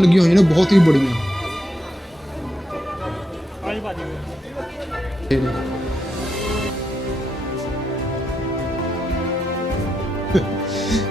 ਲੱਗੀਆਂ ਹੋਈਆਂ ਨੇ, ਬਹੁਤ ਹੀ ਬੜੀਆਂ।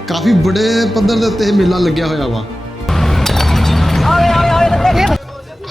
ਕਾਫੀ ਬੜੇ ਪੱਧਰ ਦੇ ਉੱਤੇ ਇਹ ਮੇਲਾ ਲੱਗਿਆ ਹੋਇਆ ਵਾ।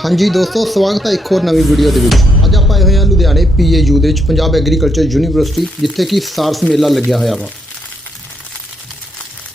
ਹਾਂਜੀ ਦੋਸਤੋ, ਸਵਾਗਤ ਹੈ ਇੱਕ ਹੋਰ ਨਵੀਂ ਵੀਡੀਓ ਦੇ ਵਿੱਚ। ਅੱਜ ਆਪਾਂ ਆਏ ਹੋਏ ਹਾਂ ਲੁਧਿਆਣੇ ਪੀਏਯੂ ਦੇ ਵਿੱਚ, ਪੰਜਾਬ ਐਗਰੀਕਲਚਰ ਯੂਨੀਵਰਸਿਟੀ ਜਿੱਥੇ ਕਿ ਸਾਰਸ ਮੇਲਾ ਲੱਗਿਆ ਹੋਇਆ ਵਾ।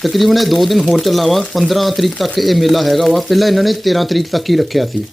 ਤਕਰੀਬਨ ਇਹ 2 ਦਿਨ ਹੋਰ ਚੱਲਣਾ ਵਾ 15 ਤਰੀਕ ਤੱਕ ਇਹ ਮੇਲਾ ਹੈਗਾ ਵਾ। ਪਹਿਲਾਂ ਇਹਨਾਂ ਨੇ 13 ਤਰੀਕ ਤੱਕ ਹੀ ਰੱਖਿਆ ਸੀ।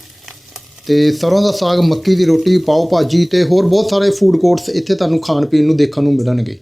ਤੇ ਸਰੋਂ ਦਾ ਸਾਗ, ਮੱਕੀ ਦੀ ਰੋਟੀ, ਪਾਓ ਭਾਜੀ ਤੇ ਹੋਰ ਬਹੁਤ ਸਾਰੇ ਫੂਡ ਕੋਰਟਸ ਇੱਥੇ ਤੁਹਾਨੂੰ ਖਾਣ ਪੀਣ ਨੂੰ ਦੇਖਣ ਨੂੰ ਮਿਲਣਗੇ।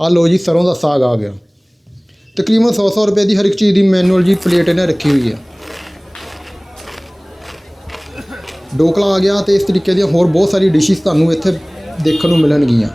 ਆ ਲੋ ਜੀ ਸਰੋਂ ਦਾ ਸਾਗ ਆ ਗਿਆ। ਤਕਰੀਬਨ 100-100 ਰੁਪਏ ਦੀ ਹਰ ਇੱਕ ਚੀਜ਼ ਦੀ ਮੈਨੂਅਲ ਜੀ ਪਲੇਟ ਇਹਨੇ ਰੱਖੀ ਹੋਈ ਆ। ਡੋਕਲਾ ਆ ਗਿਆ ਤੇ ਇਸ ਤਰੀਕੇ ਦੀਆਂ ਹੋਰ ਬਹੁਤ ਸਾਰੀ ਡਿਸ਼ਿਸ ਤੁਹਾਨੂੰ ਇੱਥੇ ਦੇਖਣ ਨੂੰ ਮਿਲਣਗੀਆਂ।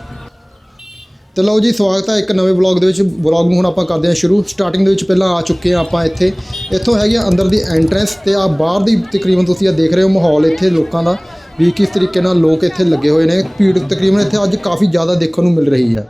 ਤੇ ਲਓ ਜੀ, ਸਵਾਗਤ ਹੈ ਇੱਕ ਨਵੇਂ ਵਲੌਗ ਦੇ ਵਿੱਚ। ਵਲੌਗ ਨੂੰ ਹੁਣ ਆਪਾਂ ਕਰਦੇ ਹਾਂ ਸ਼ੁਰੂ। ਸਟਾਰਟਿੰਗ ਦੇ ਵਿੱਚ ਪਹਿਲਾਂ ਆ ਚੁੱਕੇ ਹਾਂ ਆਪਾਂ ਇੱਥੇ। ਇੱਥੋਂ ਹੈਗੀ ਆ ਅੰਦਰ ਦੀ ਐਂਟਰੈਂਸ ਤੇ ਆ ਬਾਹਰ ਦੀ ਤਕਰੀਬਨ ਤੁਸੀਂ ਆ ਦੇਖ ਰਹੇ ਹੋ ਮਾਹੌਲ ਇੱਥੇ ਲੋਕਾਂ ਦਾ, ਵੀ ਕਿਸ ਤਰੀਕੇ ਨਾਲ ਲੋਕ ਇੱਥੇ ਲੱਗੇ ਹੋਏ ਨੇ। ਭੀੜ ਤਕਰੀਬਨ ਇੱਥੇ ਅੱਜ ਕਾਫੀ ਜ਼ਿਆਦਾ ਦੇਖਣ ਨੂੰ ਮਿਲ ਰਹੀ ਹੈ।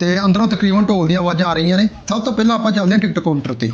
ਤੇ ਅੰਦਰੋਂ ਤਕਰੀਬਨ ਢੋਲ ਦੀਆਂ ਆਵਾਜ਼ਾਂ ਆ ਰਹੀਆਂ ਨੇ। ਸਭ ਤੋਂ ਪਹਿਲਾਂ ਆਪਾਂ ਚੱਲਦੇ ਹਾਂ ਟਿਕਟ ਕਾਊਂਟਰ ਤੇ।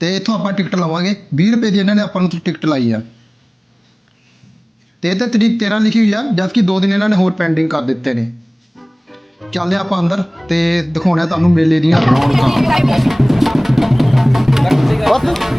ਤੇ ਇੱਥੋਂ ਆਪਾਂ ਟਿਕਟ ਲਵਾਂਗੇ। 20 ਰੁਪਏ ਦੀ ਇਹਨਾਂ ਨੇ ਆਪਾਂ ਨੂੰ ਟਿਕਟ ਲਾਈ ਆ। ਤੇ ਇਹ ਤੇ ਤਰੀਕ 13 ਲਿਖੀ ਹੋਈ ਆ ਜਦ ਕਿ 2 ਦਿਨ ਇਹਨਾਂ ਨੇ ਹੋਰ ਪੈਂਡਿੰਗ ਕਰ ਦਿੱਤੇ ਨੇ। ਚੱਲਦੇ ਆਪਾਂ ਅੰਦਰ ਤੇ ਦਿਖਾਉਣਾ ਤੁਹਾਨੂੰ ਮੇਲੇ ਦੀਆਂ। ਰੌਣਕਾਂ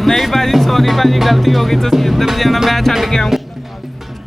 ਨਹੀਂ ਭਾਜੀ ਸੌਰੀ ਭਾਜੀ ਗਲਤੀ ਹੋ ਗਈ ਤੁਸੀਂ ਇੱਧਰ ਜਾਣਾ ਮੈਂ ਛੱਡ ਕੇ ਆਉਂ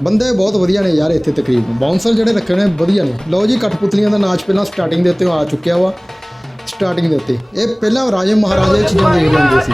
ਬੰਦੇ ਬਹੁਤ ਵਧੀਆ ਨੇ ਯਾਰ ਇੱਥੇ ਤਕਰੀਬਨ। ਬਾਉਂਸਰ ਜਿਹੜੇ ਰੱਖੇ ਨੇ ਵਧੀਆ ਨੇ। ਲਓ ਜੀ ਕਠਪੁਤਲੀਆਂ ਦਾ ਨਾਚ ਪਹਿਲਾਂ ਸਟਾਰਟਿੰਗ ਦੇ ਉੱਤੇ ਆ ਚੁੱਕਿਆ ਵਾ। ਸਟਾਰਟਿੰਗ ਦੇ ਉੱਤੇ। ਇਹ ਪਹਿਲਾਂ ਰਾਜੇ ਮਹਾਰਾਜੇ ਚੀਜ਼ਾਂ ਦੇਖ ਲੈਂਦੇ ਸੀ।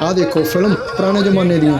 ਆਹ ਦੇਖੋ ਫਿਲਮ ਪੁਰਾਣੇ ਜ਼ਮਾਨੇ ਦੀਆਂ।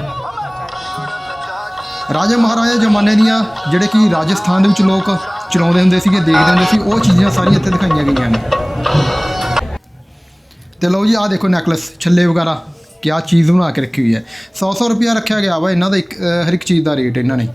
ਰਾਜੇ ਮਹਾਰਾਜੇ ਜ਼ਮਾਨੇ ਦੀਆਂ ਜਿਹੜੇ ਕਿ ਰਾਜਸਥਾਨ ਦੇ ਵਿੱਚ ਲੋਕ ਚਲਾਉਂਦੇ ਹੁੰਦੇ ਸੀਗੇ, ਦੇਖਦੇ ਹੁੰਦੇ ਸੀ, ਉਹ ਚੀਜ਼ਾਂ ਸਾਰੀਆਂ ਇੱਥੇ ਦਿਖਾਈਆਂ ਗਈਆਂ ਨੇ। ਤੇ ਲਓ ਜੀ, ਆਹ ਦੇਖੋ ਨੈਕਲੈਸ ਛੱਲੇ ਵਗੈਰਾ, ਕਿਆ ਚੀਜ਼ ਬਣਾ ਕੇ ਰੱਖੀ ਹੋਈ ਹੈ। 100 100 ਰੁਪਿਆ ਰੱਖਿਆ ਗਿਆ ਵਾ, ਇਹਨਾਂ ਦਾ ਇੱਕ ਹਰ ਇੱਕ ਚੀਜ਼ ਦਾ ਰੇਟ ਇਹਨਾਂ ਨੇ।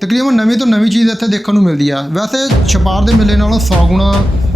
ਤਕਰੀਬਨ ਨਵੀਂ ਤੋਂ ਨਵੀਂ ਚੀਜ਼ ਇੱਥੇ ਦੇਖਣ ਨੂੰ ਮਿਲਦੀ ਆ। ਵੈਸੇ ਛਪਾਰ ਦੇ ਮੇਲੇ ਨਾਲੋਂ 100 ਗੁਣਾ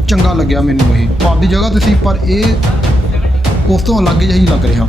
ਚੰਗਾ ਲੱਗਿਆ ਮੈਨੂੰ ਇਹ। ਪਾਪ ਦੀ ਜਗ੍ਹਾ ਤੇ ਸੀ ਪਰ ਇਹ ਉਸ ਤੋਂ ਅਲੱਗ ਜਿਹਾ ਹੀ ਲੱਗ ਰਿਹਾ।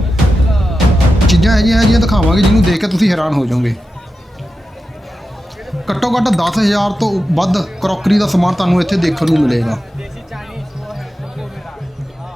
ਚੀਜ਼ਾਂ ਅਜਿਹੀਆਂ ਜਿਹੀਆਂ ਦਿਖਾਵਾਂਗੇ ਜਿਹਨੂੰ ਦੇਖ ਕੇ ਤੁਸੀਂ ਹੈਰਾਨ ਹੋ ਜਾਓਗੇ। ਘੱਟੋ ਘੱਟ 10000 ਤੋਂ ਵੱਧ ਕਰੋਕਰੀ ਦਾ ਸਮਾਨ ਤੁਹਾਨੂੰ ਇੱਥੇ ਦੇਖਣ ਨੂੰ ਮਿਲੇਗਾ।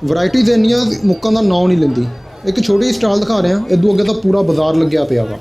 ਵੈਰਾਈਟੀਜ਼ ਇੰਨੀਆਂ ਮੁੱਕਾਂ ਦਾ ਨਾਂ ਨਹੀਂ ਲੈਂਦੀ। ਇੱਕ ਛੋਟੀ ਜਿਹੀ ਸਟਾਲ ਦਿਖਾ ਰਿਹਾ ਇਦੋਂ ਅੱਗੇ ਤਾਂ ਪੂਰਾ ਬਾਜ਼ਾਰ ਲੱਗਿਆ ਪਿਆ ਵਾ।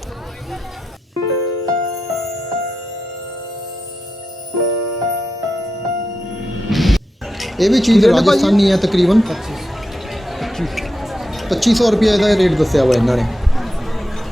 ਇਹ ਵੀ ਚੀਜ਼ ਰਾਜਸਥਾਨੀ ਹੈ ਤਕਰੀਬਨ। 2500 ਰੁਪਏ ਦਾ ਰੇਟ ਦੱਸਿਆ ਵਾ ਇਹਨਾਂ ਨੇ।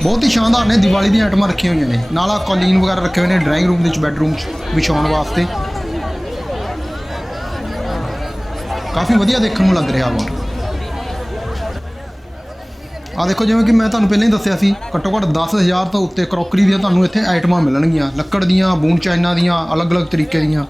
ਬਹੁਤ ਹੀ ਸ਼ਾਨਦਾਰ ਨੇ, ਦੀਵਾਲੀ ਦੀਆਂ ਆਈਟਮਾਂ ਰੱਖੀਆਂ ਹੋਈਆਂ ਨੇ। ਨਾਲ ਆ ਕਾਲੀਨ ਵਗੈਰਾ ਰੱਖੇ ਹੋਏ ਨੇ, ਡਰਾਇੰਗ ਰੂਮ ਦੇ ਵਿੱਚ, ਬੈਡਰੂਮ 'ਚ ਵਿਛਾਉਣ ਵਾਸਤੇ। ਕਾਫੀ ਵਧੀਆ ਦੇਖਣ ਨੂੰ ਲੱਗ ਰਿਹਾ ਵਾ। ਆ ਦੇਖੋ, ਜਿਵੇਂ ਕਿ ਮੈਂ ਤੁਹਾਨੂੰ ਪਹਿਲਾਂ ਹੀ ਦੱਸਿਆ ਸੀ, ਘੱਟੋ ਘੱਟ 10000 ਤੋਂ ਉੱਤੇ ਕਰੋਕਰੀ ਦੀਆਂ ਤੁਹਾਨੂੰ ਇੱਥੇ ਆਈਟਮਾਂ ਮਿਲਣਗੀਆਂ। ਲੱਕੜ ਦੀਆਂ, ਬੂਨ ਚਾਈਨਾ ਦੀਆਂ, ਅਲੱਗ-ਅਲੱਗ ਤਰੀਕੇ ਦੀਆਂ।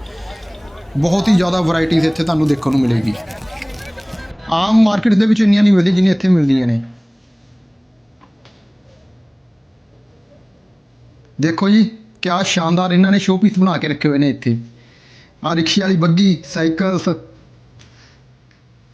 ਬਹੁਤ ਹੀ ਜ਼ਿਆਦਾ ਵੈਰਾਈਟੀਜ਼ ਇੱਥੇ ਤੁਹਾਨੂੰ ਦੇਖਣ ਨੂੰ ਮਿਲੇਗੀ। ਆਮ ਮਾਰਕੀਟ ਦੇ ਵਿੱਚ ਇੰਨੀਆਂ ਨਹੀਂ ਮਿਲਦੀਆਂ ਜਿੰਨੀਆਂ ਇੱਥੇ ਮਿਲਦੀਆਂ ਨੇ। ਦੇਖੋ ਜੀ, ਕਿਆ ਸ਼ਾਨਦਾਰ ਇਹਨਾਂ ਨੇ ਸ਼ੋਪੀਸ ਬਣਾ ਕੇ ਰੱਖੇ ਹੋਏ ਨੇ ਇੱਥੇ। ਆ ਰਿਕਸ਼ੇ ਵਾਲੀ ਬੱਗੀ, ਸਾਈਕਲਸ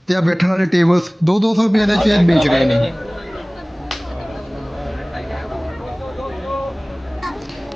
ਤੇ ਆ ਬੈਠਣ ਵਾਲੇ ਟੇਬਲਸ 2-200 ਰੁਪਏ ਦੇ ਚੇਅਰ ਵੇਚ ਰਹੇ ਨੇ।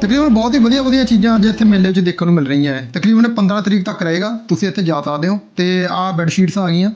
ਤਕਰੀਬਨ ਬਹੁਤ ਹੀ ਵਧੀਆ ਵਧੀਆ ਚੀਜ਼ਾਂ ਅੱਜ ਇੱਥੇ ਮੇਲੇ 'ਚ ਦੇਖਣ ਨੂੰ ਮਿਲ ਰਹੀਆਂ ਹੈ ਤਕਰੀਬਨ 15 ਤਰੀਕ ਤੱਕ ਰਹੇਗਾ, ਤੁਸੀਂ ਇੱਥੇ ਜਾ ਸਕਦੇ ਹੋ। ਤੇ ਆਹ ਬੈੱਡ ਸ਼ੀਟਸ ਆ ਗਈਆਂ।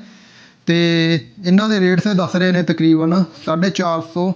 ਤੇ ਇਹਨਾਂ ਦੇ ਰੇਟਸ ਦੱਸ ਰਹੇ ਨੇ ਤਕਰੀਬਨ 450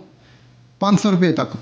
500 ਰੁਪਏ ਤੱਕ।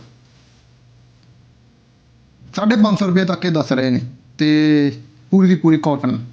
550 ਰੁਪਏ ਤੱਕ ਇਹ ਦੱਸ ਰਹੇ ਨੇ ਅਤੇ ਪੂਰੀ ਦੀ ਪੂਰੀ ਕੋਟਨ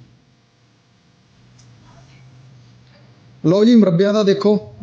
ਲਓ ਜੀ, ਮੁਰੱਬਿਆਂ ਦਾ ਦੇਖੋ,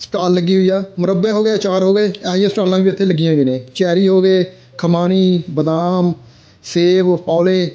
ਸਟਾਲ ਲੱਗੀ ਹੋਈ ਆ। ਮੁਰੱਬੇ ਹੋ ਗਏ, ਅਚਾਰ ਹੋ ਗਏ, ਐਹੀਆਂ ਸਟਾਲਾਂ ਵੀ ਇੱਥੇ ਲੱਗੀਆਂ ਹੋਈਆਂ ਨੇ। ਚੈਰੀ ਹੋ ਗਏ, ਖਮਾਣੀ, ਬਦਾਮ, ਸੇਬ, ਪੌਲੇ।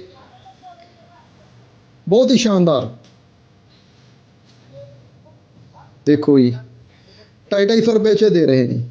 ਬਹੁਤ ਹੀ ਸ਼ਾਨਦਾਰ। ਦੇਖੋ ਜੀ, ਢਾਈ ਢਾਈ ਸੌ ਰੁਪਏ ਚ ਦੇ ਰਹੇ ਨੇ।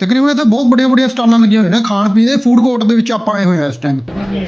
ਤਕਰੀਬਨ ਇੱਥੇ ਬਹੁਤ ਬੜੀਆਂ ਬੜੀਆਂ ਸਟਾਲਾਂ ਲੱਗੀਆਂ ਹੋਈਆਂ ਨੇ ਖਾਣ ਪੀਣ ਦੇ ਫੂਡ ਕੋਰਟ ਦੇ ਵਿੱਚ ਆਪਾਂ ਆਏ ਹੋਏ ਆ ਇਸ ਟਾਈਮ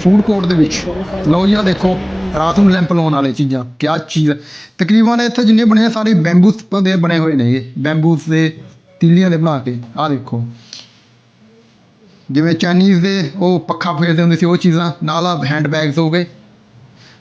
ਫੂਡ ਕੋਰਟ ਦੇ ਵਿੱਚ। ਲਓ ਜੀ ਆ ਦੇਖੋ, ਰਾਤ ਨੂੰ ਲੈਂਪ ਲਾਉਣ ਵਾਲੇ ਚੀਜ਼ਾਂ, ਕਿਆ ਚੀਜ਼। ਤਕਰੀਬਨ ਇੱਥੇ ਜਿੰਨੇ ਬਣੇ ਸਾਰੇ ਬੈਂਬੂਸ ਦੇ ਬਣੇ ਹੋਏ ਨੇ ਇਹ। ਬੈਂਬੂਸ ਦੇ ਤਿੱਲੀਆਂ ਦੇ ਬਣਾ ਕੇ, ਆਹ ਦੇਖੋ। ਜਿਵੇਂ ਚਾਈਨੀਜ਼ ਦੇ, ਉਹ ਪੱਖਾ ਫੇਰਦੇ ਹੁੰਦੇ ਸੀ, ਉਹ ਚੀਜ਼ਾਂ। ਨਾਲ ਆ ਹੈਂਡ ਬੈਗਸ ਹੋ ਗਏ।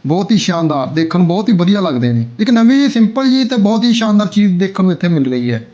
ਬਹੁਤ ਹੀ ਸ਼ਾਨਦਾਰ, ਦੇਖਣ ਨੂੰ ਬਹੁਤ ਹੀ ਵਧੀਆ ਲੱਗਦੇ ਨੇ। ਇੱਕ ਨਵੀਂ ਸਿੰਪਲ ਜੀ ਤੇ ਬਹੁਤ ਹੀ ਸ਼ਾਨਦਾਰ ਚੀਜ਼ ਦੇਖਣ ਨੂੰ ਇੱਥੇ ਮਿਲ ਰਹੀ ਹੈ।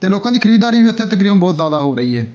ਤੇ ਲੋਕਾਂ ਦੀ ਖਰੀਦਦਾਰੀ ਵੀ ਇੱਥੇ ਤਕਰੀਬਨ ਬਹੁਤ ਜ਼ਿਆਦਾ ਹੋ ਰਹੀ ਹੈ।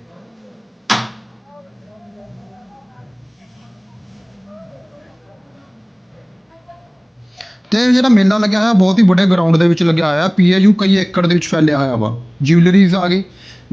ਤੇ ਜਿਹੜਾ ਮੇਲਾ ਲੱਗਿਆ ਹੋਇਆ, ਬਹੁਤ ਹੀ ਵੱਡੇ ਗਰਾਊਂਡ ਦੇ ਵਿੱਚ ਲੱਗਿਆ ਹੋਇਆ। ਪੀਏਯੂ ਕਈ ਏਕੜ ਦੇ ਵਿੱਚ ਫੈਲਿਆ ਹੋਇਆ ਵਾ। ਜਿਊਲਰੀਜ਼ ਆ ਗਈ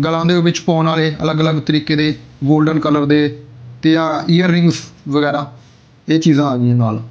ਗਲਾਂ ਦੇ ਵਿੱਚ ਪਾਉਣ ਵਾਲੇ ਅਲੱਗ-ਅਲੱਗ ਤਰੀਕੇ ਦੇ 골ਡਨ ਕਲਰ ਦੇ ਤੇ ਆ 이어 ਰਿੰਗਸ ਵਗੈਰਾ। ਇਹ ਚੀਜ਼ਾਂ ਆ ਗਈਆਂ ਨਾਲ।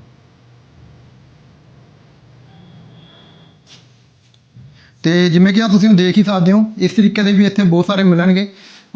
ਤੇ ਜਿਵੇਂ ਕਿ ਆ ਤੁਸੀਂ ਦੇਖ ਹੀ ਸਕਦੇ ਹੋ ਇਸ ਤਰੀਕੇ ਦੇ ਵੀ ਇੱਥੇ ਬਹੁਤ ਸਾਰੇ ਮਿਲਣਗੇ।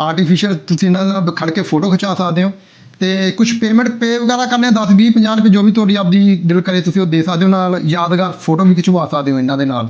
ਆਰਟੀਫੀਸ਼ੀਅਲ ਤੁਸੀਂ ਇਹਨਾਂ ਨਾਲ ਖੜ ਕੇ ਫੋਟੋ ਖਿਚਾ ਸਕਦੇ ਹੋ। ਤੇ ਕੁਝ ਪੇਮੈਂਟ ਪੇ ਵਗੈਰਾ ਕਰਨੇ 10 20 50 ਰੁਪਏ ਜੋ ਵੀ ਤੁਹਾਡੀ ਆਪਦੀ ਦਿਲ ਕਰੇ ਤੁਸੀਂ ਉਹ ਦੇ ਸਕਦੇ ਹੋ ਨਾਲ ਯਾਦਗਾਰ ਫੋਟੋ ਵੀ ਖਿਚਵਾ ਸਕਦੇ ਹੋ ਇਹਨਾਂ ਦੇ ਨਾਲ।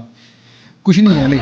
ਕੁਝ ਨਹੀਂ ਹੈ ਲਈ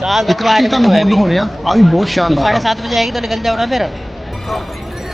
ਸਾਰ ਬਕਵਾਸ ਤਾਂ ਮਾਹੌਲ ਹੋਣੇ ਆ ਆ ਵੀ ਬਹੁਤ ਸ਼ਾਨਦਾਰ 7:30 ਵਜੇ ਆਏਗੀ ਤਾਂ ਨਿਕਲ ਜਾਉਣਾ ਫਿਰ?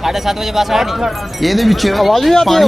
7:30 ਵਜੇ ਬਸ ਆਣੀ ਇਹਦੇ ਵਿੱਚ ਆਵਾਜ਼ ਵੀ ਆਤੀ ਹੈ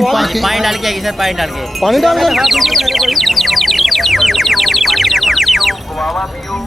ਪਾਣੀ ਡਾਲ ਕੇ ਆਈ ਸਰ ਪਾਣੀ ਡਾਲ ਕੇ। ਪਾਣੀ ਡਾਲ ਕੇ।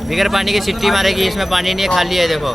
बगैर पानी की सिट्टी मारेगी इसमें पानी नहीं है खाली है देखो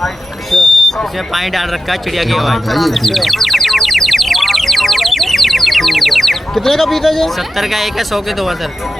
इसमें पानी डाल रखा है चिड़िया की आवाज कितने का पीता जी सत्तर का एक है सौ के दो है सर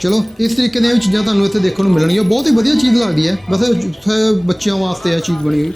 ਚਲੋ ਇਸ ਤਰੀਕੇ ਦੀਆਂ ਵੀ ਚੀਜ਼ਾਂ ਤੁਹਾਨੂੰ ਇੱਥੇ ਦੇਖਣ ਨੂੰ ਮਿਲਣਗੀਆਂ ਬਹੁਤ ਹੀ ਵਧੀਆ ਚੀਜ਼ ਲੱਗਦੀ ਹੈ ਵੈਸੇ ਇੱਥੇ ਬੱਚਿਆਂ ਵਾਸਤੇ ਇਹ ਚੀਜ਼ ਬਣੀ ਹੋਈ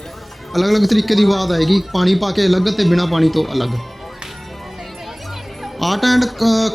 ਅਲੱਗ-ਅਲੱਗ ਤਰੀਕੇ ਦੀ ਆਵਾਜ਼ ਆਏਗੀ ਪਾਣੀ ਪਾ ਕੇ ਅਲੱਗ ਤੇ ਬਿਨਾ ਪਾਣੀ ਤੋਂ ਅਲੱਗ ਆਰਟ ਐਂਡ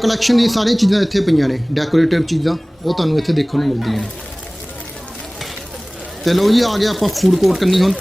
ਕਲੈਕਸ਼ਨ ਦੀ ਸਾਰੀਆਂ ਚੀਜ਼ਾਂ ਇੱਥੇ ਪਈਆਂ ਨੇ ਡੈਕੋਰੇਟਿਵ ਚੀਜ਼ਾਂ ਉਹ ਤੁਹਾਨੂੰ ਇੱਥੇ ਦੇਖਣ ਨੂੰ ਮਿਲਦੀਆਂ ਨੇ। ਤੇ ਲਓ ਜੀ, ਆ ਗਿਆ ਆਪਾਂ ਫੂਡ ਕੋਰਟ ਕਰਨੀ ਹੁਣ।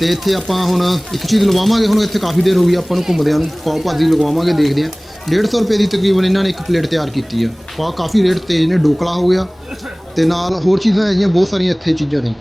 ਤੇ ਇੱਥੇ ਆਪਾਂ ਹੁਣ ਇੱਕ ਚੀਜ਼ ਲਵਾਵਾਂਗੇ, ਹੁਣ ਇੱਥੇ ਕਾਫੀ ਦੇਰ ਹੋ ਗਈ, ਆਪਾਂ ਨੂੰ ਘੁੰਮਦਿਆਂ ਨੂੰ। ਪਾਓ ਭਾਜੀ ਲਗਵਾਵਾਂਗੇ, ਦੇਖਦੇ ਹਾਂ। 150 ਰੁਪਏ ਦੀ ਤਕਰੀਬਨ ਇਹਨਾਂ ਨੇ ਇੱਕ ਪਲੇਟ ਤਿਆਰ ਕੀਤੀ ਆ। ਪਾ ਕਾਫੀ ਰੇਟ ਤੇਜ਼ ਨੇ ਡੋਕਲਾ ਹੋ ਗਿਆ। ਤੇ ਨਾਲ ਹੋਰ ਚੀਜ਼ਾਂ ਹੈਗੀਆਂ, ਬਹੁਤ ਸਾਰੀਆਂ ਇੱਥੇ ਚੀਜ਼ਾਂ ਨੇ।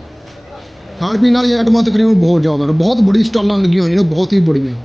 ਖਾਣ ਪੀਣ ਵਾਲੀਆਂ ਆਈਟਮਾਂ ਤਕਰੀਬਨ ਬਹੁਤ ਜ਼ਿਆਦਾ ਨੇ। ਬਹੁਤ ਬੜੀ ਸਟਾਲਾਂ ਲੱਗੀਆਂ ਹੋਈਆਂ ਨੇ, ਬਹੁਤ ਹੀ ਬੜੀਆਂ।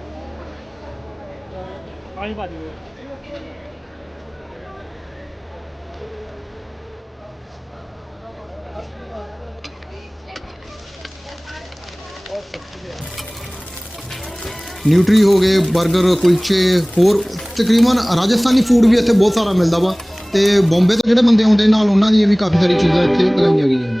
ਨਿਊਟਰੀ ਹੋ ਗਏ 버ਗਰ ਕੁਲਚੇ, ਹੋਰ ਤਕਰੀਬਨ ਰਾਜਸਥਾਨੀ ਫੂਡ ਵੀ ਇੱਥੇ ਬਹੁਤ ਸਾਰਾ ਮਿਲਦਾ ਵਾ ਤੇ ਬੰਬੇ ਤੋਂ ਜਿਹੜੇ ਬੰਦੇ ਆਉਂਦੇ ਨਾਲ ਉਹਨਾਂ ਦੀਆਂ ਵੀ ਕਾਫੀ ਸਾਰੀ ਚੀਜ਼ਾਂ ਇੱਥੇ ਲਗਾਈਆਂ ਗਈਆਂ ਨੇ।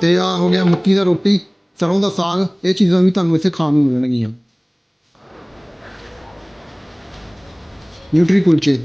ਤੇ ਆ ਹੋ ਗਿਆ ਮੱਕੀ ਦਾ ਰੋਟੀ, ਸਰੋਂ ਦਾ ਸਾਗ, ਇਹ ਚੀਜ਼ਾਂ ਵੀ ਤੁਹਾਨੂੰ ਇੱਥੇ ਖਾਣ ਨੂੰ ਮਿਲਣਗੀਆਂ। ਨਿਊਟਰੀ ਕੁਲਚੇ।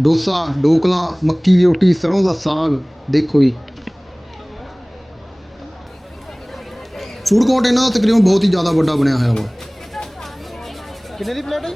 ਡੋਸਾ, ਡੋਕਲਾ, ਮੱਕੀ ਦੀ ਰੋਟੀ, ਸਰੋਂ ਦਾ ਸਾਗ, ਦੇਖੋ ਜੀ। ਫੂਡ ਕੋਰਟ ਇਹਨਾਂ ਦਾ ਤਕਰੀਬਨ ਬਹੁਤ ਹੀ ਜ਼ਿਆਦਾ ਵੱਡਾ ਬਣਿਆ ਹੋਇਆ ਵਾ। ਕਿੰਨੇ ਦੀ ਪਲੇਟ ਹੈ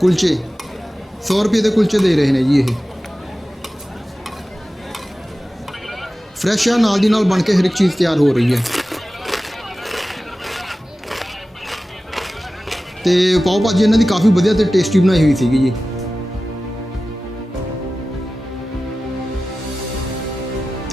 ਕੁਲਚੇ। 100 ਰੁਪਏ ਦੇ ਕੁਲਚੇ ਦੇ ਰਹੇ ਨੇ ਜੀ ਇਹ। ਫਰੈਸ਼ ਆ ਨਾਲ ਦੀ ਨਾਲ ਬਣ ਕੇ ਹਰ ਇੱਕ ਚੀਜ਼ ਤਿਆਰ ਹੋ ਰਹੀ ਹੈ। ਤੇ ਪਾਓ ਭਾਜੀ ਇਹਨਾਂ ਦੀ ਕਾਫੀ ਵਧੀਆ ਤੇ ਟੇਸਟੀ ਬਣਾਈ ਹੋਈ ਸੀਗੀ ਜੀ।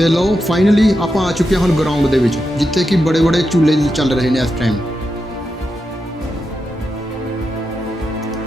ਤੇ ਲਓ ਫਾਈਨਲੀ ਆਪਾਂ ਆ ਚੁੱਕੇ ਹਾਂ ਹੁਣ ਗਰਾਊਂਡ ਦੇ ਵਿੱਚ, ਜਿੱਥੇ ਕਿ ਬੜੇ ਬੜੇ ਝੂਲੇ ਚੱਲ ਰਹੇ ਨੇ ਇਸ ਟਾਈਮ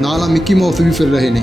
ਨਾਲ ਆ ਮਿੱਕੀ ਮਾਊਸ ਵੀ ਫਿਰ ਰਹੇ ਨੇ।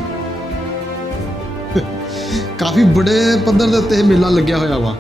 ਕਾਫੀ ਬੜੇ ਪੱਧਰ ਦੇ ਉੱਤੇ ਇਹ ਮੇਲਾ ਲੱਗਿਆ ਹੋਇਆ ਵਾ।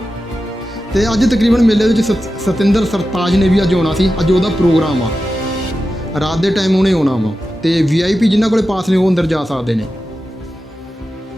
ਤੇ ਅੱਜ ਤਕਰੀਬਨ ਮੇਲੇ ਵਿੱਚ ਸਤ- ਸਤਿੰਦਰ ਸਰਤਾਜ ਨੇ ਵੀ ਅੱਜ ਆਉਣਾ ਸੀ, ਅੱਜ ਉਹਦਾ ਪ੍ਰੋਗਰਾਮ ਆ। ਰਾਤ ਦੇ ਟਾਈਮ ਉਹਨੇ ਆਉਣਾ ਵਾ, ਤੇ ਵੀਆਈਪੀ ਜਿਨ੍ਹਾਂ ਕੋਲੇ ਪਾਸ ਨੇ, ਉਹ ਅੰਦਰ ਜਾ ਸਕਦੇ ਨੇ।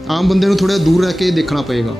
ਆਮ ਬੰਦੇ ਨੂੰ ਥੋੜਾ ਦੂਰ ਰਹਿ ਕੇ ਦੇਖਣਾ ਪਏਗਾ।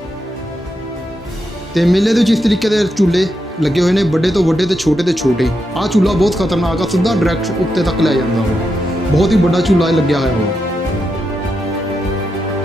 ਤੇ ਮੇਲੇ ਦੇ ਵਿੱਚ ਇਸ ਤਰੀਕੇ ਦੇ ਝੂਲੇ ਲੱਗੇ ਹੋਏ ਨੇ, ਵੱਡੇ ਤੋਂ ਵੱਡੇ ਤੇ ਛੋਟੇ ਤੇ ਛੋਟੇ। ਆਹ ਚੁੱਲਾ ਬਹੁਤ ਖਤਰਨਾਕ ਆ, ਸਿੱਧਾ ਡਾਇਰੈਕਟ ਉੱਤੇ ਤੱਕ ਲੈ ਜਾਂਦਾ ਉਹ ਬਹੁਤ ਹੀ ਵੱਡਾ ਝੂਲਾ ਲੱਗਿਆ ਹੋਇਆ ਉਹ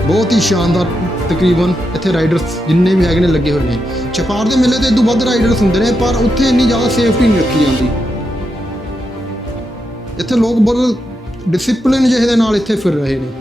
ਬਹੁਤ ਹੀ ਸ਼ਾਨਦਾਰ ਤਕਰੀਬਨ ਇੱਥੇ ਰਾਈਡਰਸ ਜਿੰਨੇ ਵੀ ਹੈਗੇ ਨੇ ਲੱਗੇ ਹੋਏ ਨੇ। ਛਪਾਰ ਦੇ ਮੇਲੇ ਤੇ ਇਦੋਂ ਵੱਧ ਰਾਈਡਰਸ ਹੁੰਦੇ ਨੇ, ਪਰ ਉੱਥੇ ਇੰਨੀ ਜ਼ਿਆਦਾ ਸੇਫਟੀ ਨਹੀਂ ਰੱਖੀ ਜਾਂਦੀ। ਇੱਥੇ ਲੋਕ ਬਹੁਤ ਡਿਸਪਲਿਨ ਜਿਹੇ ਦੇ ਨਾਲ ਇੱਥੇ ਫਿਰ ਰਹੇ ਨੇ।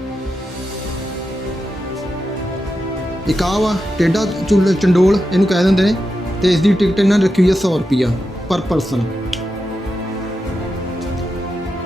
ਇੱਕ ਆਹ ਵਾ ਟੇਡਾ, ਚੁੱਲ, ਚੰਡੋਲ, ਇਹਨੂੰ ਕਹਿ ਦਿੰਦੇ ਨੇ। ਤੇ ਇਸ ਦੀ ਟਿਕਟ ਇਹਨਾਂ ਨੇ ਰੱਖੀ ਹੋਈ ਹੈ 100 ਰੁਪਿਆ ਪਰ ਪਰਸਨ।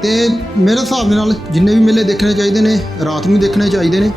ਤੇ ਮੇਰੇ ਹਿਸਾਬ ਦੇ ਨਾਲ ਜਿੰਨੇ ਵੀ ਮੇਲੇ ਦੇਖਣੇ ਚਾਹੀਦੇ ਨੇ, ਰਾਤ ਨੂੰ ਦੇਖਣੇ ਚਾਹੀਦੇ ਨੇ।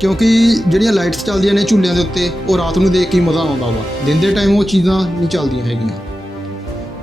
ਕਿਉਂਕਿ ਜਿਹੜੀਆਂ ਲਾਈਟਸ ਚੱਲਦੀਆਂ ਨੇ ਝੂਲਿਆਂ ਦੇ ਉੱਤੇ, ਉਹ ਰਾਤ ਨੂੰ ਦੇਖ ਕੇ ਮਜ਼ਾ ਆਉਂਦਾ ਵਾ। ਦਿਨ ਦੇ ਟਾਈਮ ਉਹ ਚੀਜ਼ਾਂ ਨਹੀਂ ਚੱਲਦੀਆਂ ਹੈਗੀਆਂ।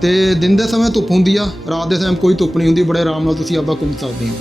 ਤੇ ਦਿਨ ਦੇ ਸਮੇਂ ਧੁੱਪ ਹੁੰਦੀ ਆ, ਰਾਤ ਦੇ ਸਮੇਂ ਕੋਈ ਧੁੱਪ ਨਹੀਂ ਹੁੰਦੀ, ਬੜੇ ਆਰਾਮ ਨਾਲ ਤੁਸੀਂ ਆਪਾਂ ਘੁੰਮ ਸਕਦੇ ਹੋ।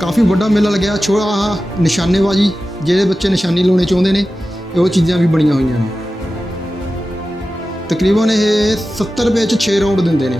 ਕਾਫੀ ਵੱਡਾ ਮੇਲਾ ਲੱਗਿਆ ਛੋੜਾ ਆਹ ਨਿਸ਼ਾਨੇਬਾਜ਼ੀ, ਜਿਹੜੇ ਬੱਚੇ ਨਿਸ਼ਾਨੀ ਲਾਉਣੇ ਚਾਹੁੰਦੇ ਨੇ ਉਹ ਚੀਜ਼ਾਂ ਵੀ ਬਣੀਆਂ ਹੋਈਆਂ ਨੇ। ਤਕਰੀਬਨ ਇਹ 70 ਰੁਪਏ ਚ 6 ਰਾਉਂਡ ਦਿੰਦੇ ਨੇ।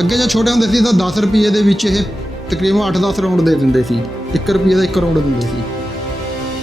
ਅੱਗੇ ਜੇ ਛੋਟੇ ਹੁੰਦੇ ਸੀ ਤਾਂ 10 ਰੁਪਏ ਦੇ ਵਿੱਚ ਇਹ ਤਕਰੀਬਨ 8-10 ਰਾਉਂਡ ਦੇ ਦਿੰਦੇ ਸੀ। 1 ਰੁਪਏ ਦਾ ਇੱਕ ਰਾਉਂਡ ਦਿੰਦੇ ਸੀ।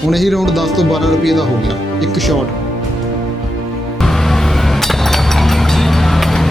ਹੁਣ ਇਹੀ ਰਾਉਂਡ 10 ਤੋਂ 12 ਰੁਪਏ ਦਾ ਹੋ ਗਿਆ, ਇੱਕ ਸ਼ਾਟ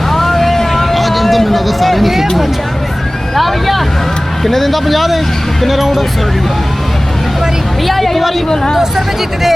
ਆਹ ਗੇਮ ਤਾਂ ਮੈਨੂੰ ਲੱਗਦਾ ਸਾਰਿਆਂ ਨੇ ਖੇਡੀ ਹੋਣੀ ਲਾ ਭਈਆ। ਕਿੰਨੇ ਦਿਨ ਦਾ 50 ਦੇ? ਕਿੰਨੇ ਰਾਉਂਡ ਭਈਆ ਇੱਕ ਵਾਰੀ। ਬੋਲ ਹਾਂ। 200 ਰੁਪਏ ਜਿੱਤਦੇ।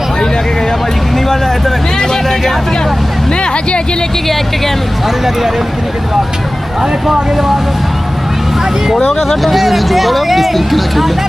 ਭਾਈ ਲੈ ਕੇ ਗਿਆ ਭਾਜੀ ਕਿੰਨੀ ਵਾਰ ਲਾਇਆ ਇੱਧਰ ਮੈਂ ਲੈ ਕੇ ਗਿਆ ਮੈਂ ਹਜੇ ਹਜੇ ਲੈ ਕੇ ਗਿਆ ਇੱਕ ਗੇਮ ਸਾਰੇ ਲੈ ਕੇ ਜਾ ਰਹੇ ਹੋ ਕਿੰਨੀ ਕਿੰਨੀ ਵਾਰ? ਆ ਦੇਖੋ ਆਗੇ ਜਵਾਬ ਕੋਲੇ ਹੋ ਗਿਆ ਸੱਟ? ਕੋਲੇ ਕਿਸ ਤਰੀਕੇ ਨਾਲ ਖੇਡਦਾ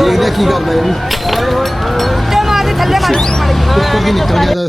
ਦੇਖਦਾ ਕੀ ਕਰਦਾ ਇਹ ਤੇ ਮਾਰੇ ਥੱਲੇ ਮਾਰ ਕੇ ਨਿਕਲ ਗਿਆ